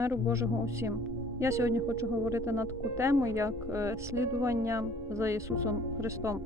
Миру Божого усім. Я сьогодні хочу говорити на таку тему, як е, слідування за Ісусом Христом.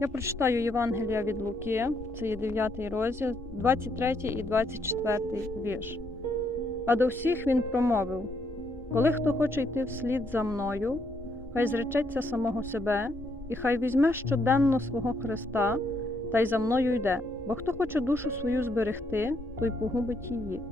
Я прочитаю Євангелія від Луки, це є 9 розділ, 23 і 24 вірш. А до всіх він промовив: коли хто хоче йти вслід за мною, хай зречеться самого себе, і хай візьме щоденно свого Христа та й за мною йде. Бо хто хоче душу свою зберегти, той погубить її.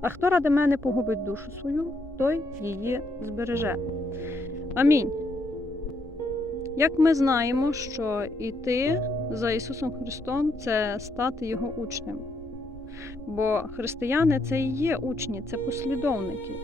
А хто ради мене погубить душу свою, той її збереже. Амінь. Як ми знаємо, що йти за Ісусом Христом це стати Його учнем. Бо християни це і є учні, це послідовники.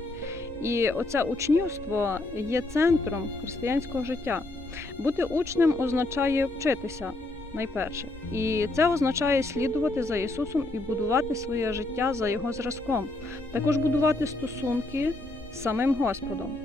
І оце учнівство є центром християнського життя. Бути учнем означає вчитися найперше. І це означає слідувати за Ісусом і будувати своє життя за Його зразком, також будувати стосунки з самим Господом.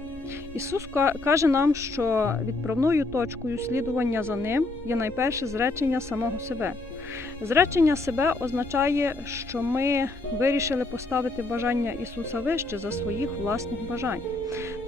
Ісус каже нам, що відправною точкою слідування за ним є найперше зречення самого себе. Зречення себе означає, що ми вирішили поставити бажання Ісуса вище за своїх власних бажань.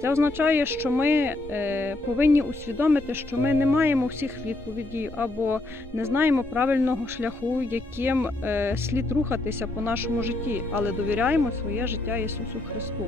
Це означає, що ми е, повинні усвідомити, що ми не маємо всіх відповідей або не знаємо правильного шляху, яким е, слід рухатися по нашому житті, але довіряємо своє життя Ісусу Христу.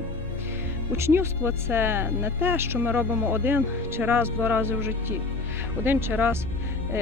Учнівство це не те, що ми робимо один чи раз, два рази в житті, один чи раз,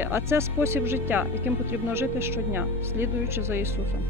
а це спосіб життя, яким потрібно жити щодня, слідуючи за Ісусом.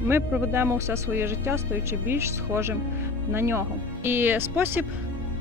Ми проведемо все своє життя, стаючи більш схожим на нього. І спосіб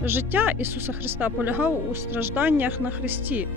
життя Ісуса Христа полягав у стражданнях на Христі.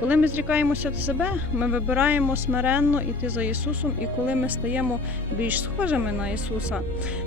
Коли ми зрікаємося від себе, ми вибираємо смиренно іти за Ісусом, і коли ми стаємо більш схожими на Ісуса,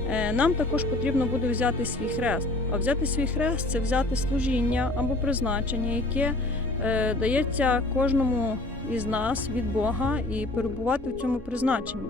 е, нам також потрібно буде взяти свій хрест. А взяти свій хрест це взяти служіння або призначення, яке е, дається кожному із нас від Бога і перебувати в цьому призначенні.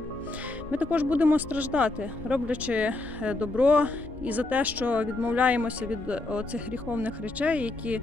Ми також будемо страждати, роблячи е, добро і за те, що відмовляємося від цих гріховних речей, які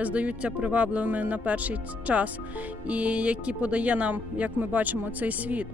здаються привабливими на перший час, і які подає нам, як ми бачимо, цей світ.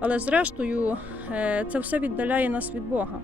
Але зрештою, е, це все віддаляє нас від Бога.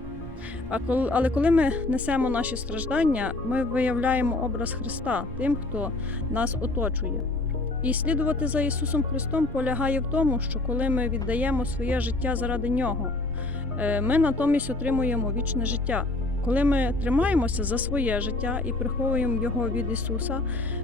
А коли, але коли ми несемо наші страждання, ми виявляємо образ Христа тим, хто нас оточує. І слідувати за Ісусом Христом полягає в тому, що коли ми віддаємо своє життя заради Нього, е, ми натомість отримуємо вічне життя. Коли ми тримаємося за своє життя і приховуємо його від Ісуса,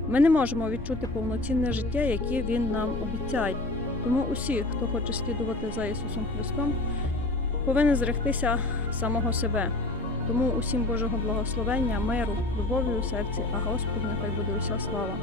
ми не можемо відчути повноцінне життя, яке Він нам обіцяє. Тому усі, хто хоче слідувати за Ісусом Христом, повинен зректися самого себе. Тому усім Божого благословення, миру, любові у серці, а Господу нехай буде уся слава.